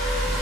Deathmatch.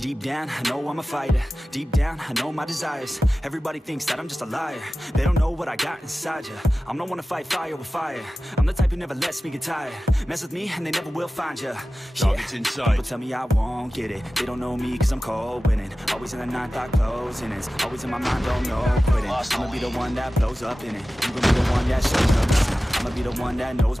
Deep down, I know I'm a fighter. Deep down, I know my desires. Everybody thinks that I'm just a liar. They don't know what I got inside ya. I'm the one to fight fire with fire. I'm the type who never lets me get tired. Mess with me and they never will find ya. Target's inside. People tell me I won't get it. They don't know me cause I'm cold winning. Always in the ninth, I close in it. Always in my mind, don't know quitting. I'ma be the one that blows up in it. You gon' be the one that shows listen. I'ma be the one that knows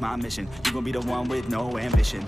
my mission. You gon' be the one with no ambition.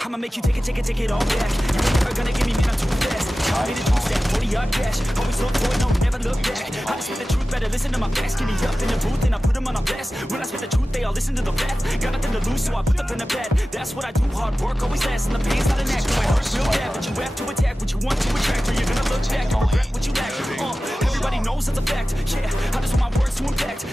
I'ma make you take it, take it, take it all back. You ain't never gonna give me, man, I'm too fast. Tell me to do that, 40 yard dash. Always look forward, no, never look back. I just spit the truth, better listen to my facts. Get me up in the booth and I put them on a blast. When I spit the truth, they all listen to the facts. Got nothing to lose, so I put them in the bed. That's what I do, hard work always lasts. And the pain's not an act, no, it hurts real bad. But you have to attack what you want to attract, or you're gonna look back and regret what you lack. Uh, everybody knows that's a fact. Yeah, I just want my words to impact.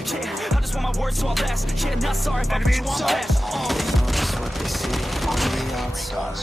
Yeah, I just want my words to all last. Yeah, not sorry if I put you on blast. Uh. What they see on the outside.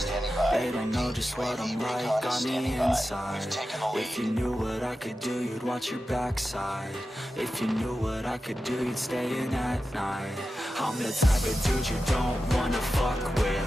They don't know just what I'm like on the inside. If you knew what I could do, you'd watch your backside. If you knew what I could do, you'd stay in at night. I'm the type of dude you don't wanna fuck with.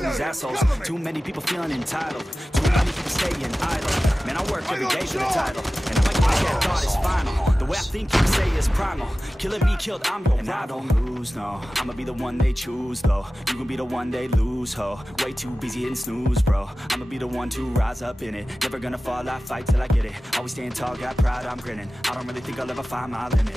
These thoughts and these assholes. Too many people feeling entitled. Too many people staying idle. Man, I work every day for the title. And I might think that thought is final. The way I think you say is primal. Killing me killed, I'm your and I don't lose, no. I'ma be the one they choose, though. You gon' be the one they lose, ho. Way too busy and snooze, bro. I'ma be the one to rise up in it. Never gonna fall, I fight till I get it. Always staying tall, got pride, I'm grinning. I don't really think I'll ever find my limit.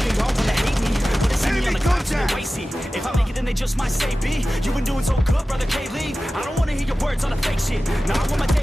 I know that they hate me. But they see me on the and they see If I make it then they just might say B You been doing so good, brother K-Lee I don't wanna hear your words on the fake shit. Now I want my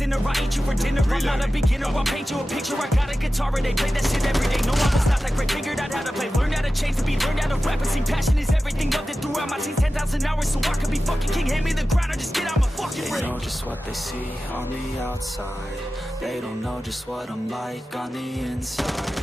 sinner, I eat you for dinner I'm not a beginner, I'll paint you a picture I got a guitar and they play that shit every day No, I was not that great, figured out how to play Learned how to change the beat, learned how to rap And sing passion is everything, loved it throughout my teens 10,000 hours so I could be fucking king Hand me the crown or just get out my fucking They ring know just what they see on the outside. They don't know just what I'm like on the inside.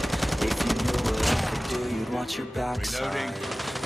If you knew what I could do, you'd watch your backside. Reloading.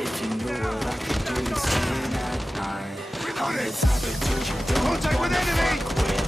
If you knew what I could do, you'd stay at night. I'm the type of dude you don't Contact with wanna enemy!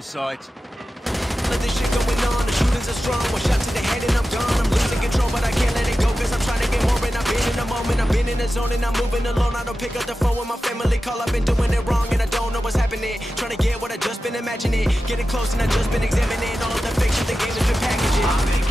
Enemy in sight. Let this shit going on, the shootings are strong. One shot to the head and I'm gone. I'm losing control, but I can't let it go. Cause I'm trying to get more. And I've been in the moment, I've been in the zone, and I'm moving alone. I don't pick up the phone when my family call. I've been doing it wrong, and I don't know what's happening. Trying to get what I just been imagining. Getting close, and I just been examining all the fiction the game has been packaging.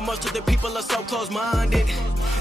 Town most of the people are so close-minded.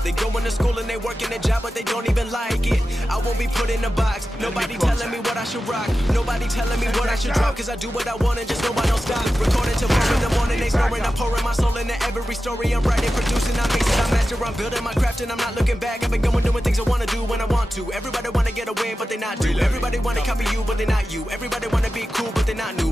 They go into school and they work in a job, but they don't even like it. I won't be put in a box. Nobody telling me what I should rock. Nobody telling me what I should drop. Cause I do what I want and just know I don't stop. Recording till four in the morning, they snow pouring, I'm pouring my soul into every story. I'm writing, producing, I'm mixing, I'm master, I'm building my craft, and I'm not looking back. I've been going doing things I wanna do when I want to. Everybody wanna get a win, but they not do. Everybody wanna copy you, but they not you. Everybody wanna be cool, but they not new.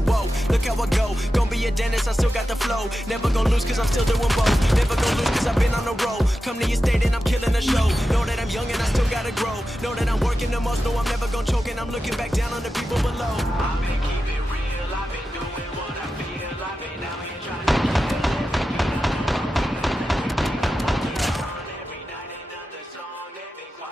Look how I go. Gonna be a dentist, I still got the flow. Never gonna lose, cause I'm still doing both. Never gonna lose, cause I've been on the road. Come to your state and I'm killing the show. Know that I'm young and I still gotta grow. Know that I'm working the most, know I'm never gonna choke, and I'm looking back down on the people below.